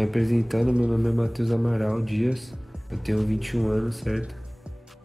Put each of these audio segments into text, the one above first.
Me apresentando, meu nome é Matheus Amaral Dias, eu tenho 21 anos, certo?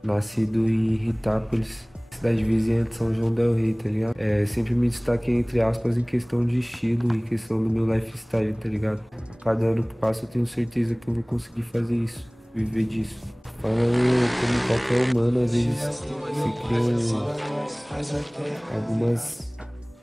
Nascido em Ritápolis, cidade vizinha de São João del Rei, tá ligado? É, sempre me destaquei, entre aspas, em questão de estilo e questão do meu lifestyle, tá ligado? Cada ano que passa eu tenho certeza que eu vou conseguir fazer isso, viver disso. Falando como qualquer humano, às vezes se criam algumas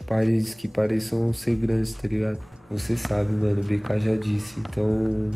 paredes que pareçam ser grandes, tá ligado? Você sabe, mano, o BK já disse, então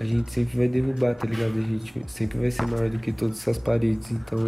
a gente sempre vai derrubar, tá ligado? A gente sempre vai ser maior do que todas essas paredes. Então,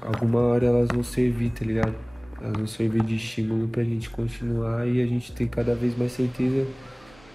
alguma hora elas vão servir, tá ligado? Elas vão servir de estímulo pra gente continuar e a gente tem cada vez mais certeza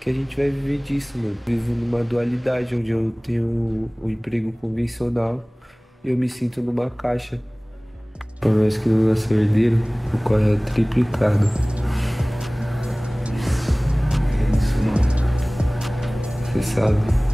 que a gente vai viver disso, mano. Vivo numa dualidade onde eu tenho um emprego convencional e eu me sinto numa caixa. Por mais que não nasça herdeiro, o corre é triplicado. Você sabe.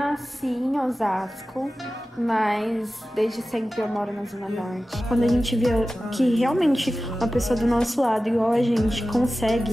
Nasci em Osasco, mas desde sempre eu moro na Zona Norte. Quando a gente vê que realmente uma pessoa do nosso lado, igual a gente, consegue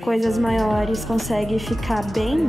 coisas maiores, consegue ficar bem,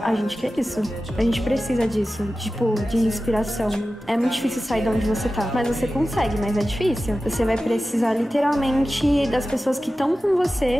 a gente quer isso. A gente precisa disso, tipo, de inspiração. É muito difícil sair de onde você tá, mas você consegue, mas é difícil. Você vai precisar literalmente das pessoas que estão com você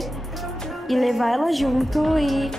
e levar elas junto e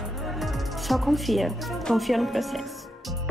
só confia. Confia no processo.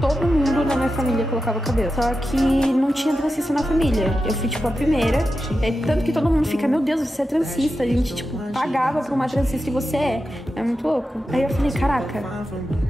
Todo mundo na minha família colocava cabelo. Só que não tinha transista na família. Eu fui, tipo, a primeira. É, tanto que todo mundo fica, meu Deus, você é transista. A gente, tipo, pagava pra uma transista e você é. É muito louco. Aí eu falei, caraca,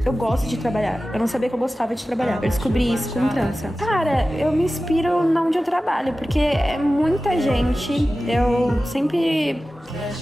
eu gosto de trabalhar. Eu não sabia que eu gostava de trabalhar. Eu descobri isso com trança. Cara, eu me inspiro na onde eu trabalho, porque é muita gente. Eu sempre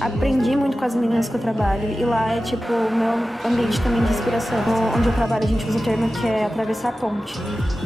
aprendi muito com as meninas que eu trabalho. E lá é tipo o meu ambiente também de inspiração. Onde eu trabalho, a gente usa o termo que é atravessar a ponte.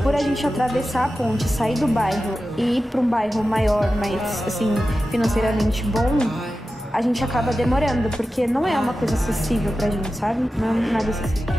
Por a gente atravessar a ponte, sair do bairro e ir para um bairro maior, mais assim, financeiramente bom, a gente acaba demorando, porque não é uma coisa acessível pra gente, sabe? Não é nada acessível.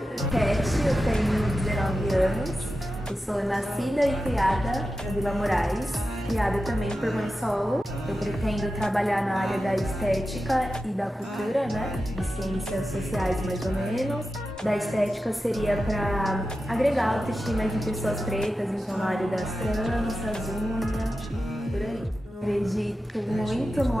Cat, eu tenho 19 anos. Eu sou nascida e criada na Vila Moraes, criada também por mãe solo. Eu pretendo trabalhar na área da estética e da cultura, né? De ciências sociais, mais ou menos. Da estética seria para agregar autoestima de pessoas pretas, então na área das tranças, unhas, por aí. Acredito muito no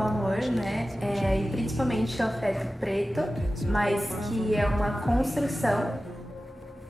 amor, né? É, e principalmente o afeto preto, mas que é uma construção,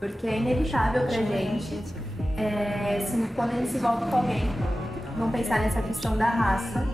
porque é inevitável pra gente é, se, quando ele se volta com alguém, não pensar nessa questão da raça,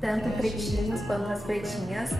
tanto pretinhos quanto as pretinhas,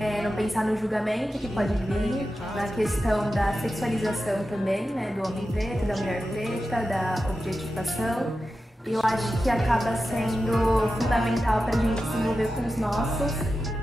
é, não pensar no julgamento que pode vir, na questão da sexualização também, né, do homem preto, da mulher preta, da objetificação. Eu acho que acaba sendo fundamental para a gente se envolver com os nossos,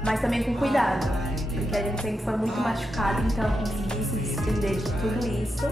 mas também com cuidado, porque a gente sempre foi muito machucado, então conseguir se desprender de tudo isso,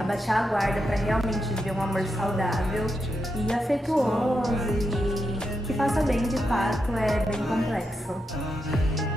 abaixar a guarda para realmente viver um amor saudável e afetuoso e que faça bem de fato é bem complexo.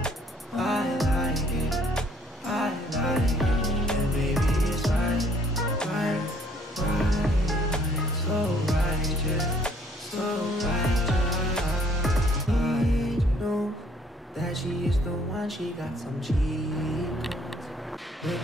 the one, she got some Look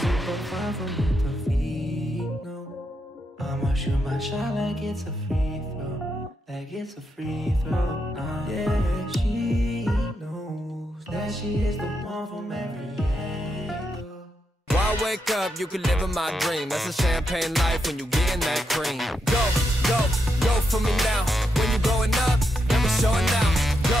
far from feet, no. I'ma shoot my shot like it's a free throw Like it's a free throw, nah. Yeah, she knows That she is the one from every angle. Why wake up? You can live in my dream. That's a champagne life when you getting that cream. Go, go, go for me now. When you growing up, let me show it now. Go,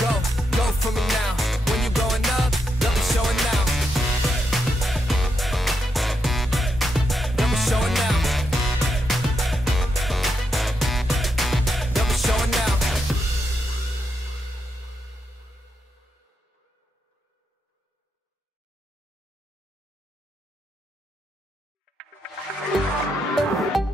go, go for me now.